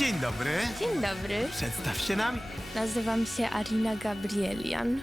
Dzień dobry. Dzień dobry, Przedstaw się nam. nazywam się Arina Gabrielian.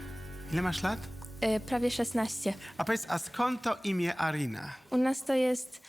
Ile masz lat? E, prawie 16. A powiedz, a skąd to imię Arina? U nas to jest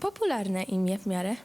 popularne imię w miarę.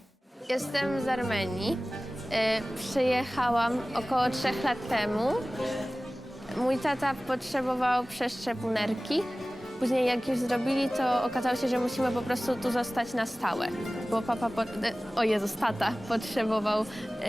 Jestem z Armenii. E, przyjechałam około trzech lat temu. Mój tata potrzebował przeszczepu nerki. Później jak już zrobili, to okazało się, że musimy po prostu tu zostać na stałe. Bo papa, po, o Jezus, tata potrzebował e,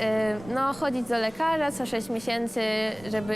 e, no, chodzić do lekarza co 6 miesięcy, żeby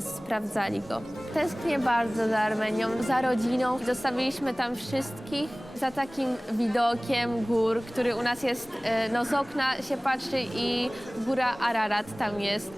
sprawdzali go. Tęsknię bardzo za Armenią, za rodziną. Zostawiliśmy tam wszystkich za takim widokiem gór, który u nas jest, e, no z okna się patrzy i góra Ararat tam jest.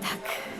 Tak.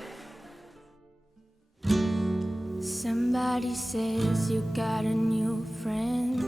Somebody says you got a new friend.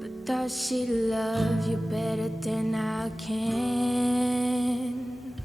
But does she love you better than I can?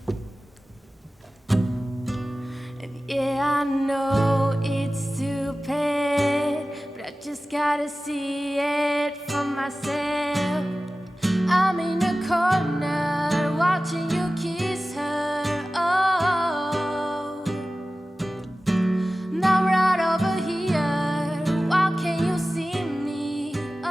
And yeah, I know it's stupid, but I just gotta see it for myself.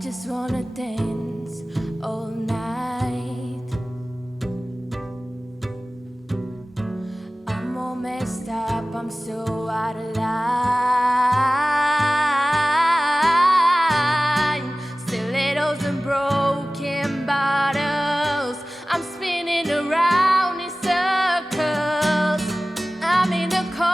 Just wanna dance all night.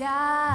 die.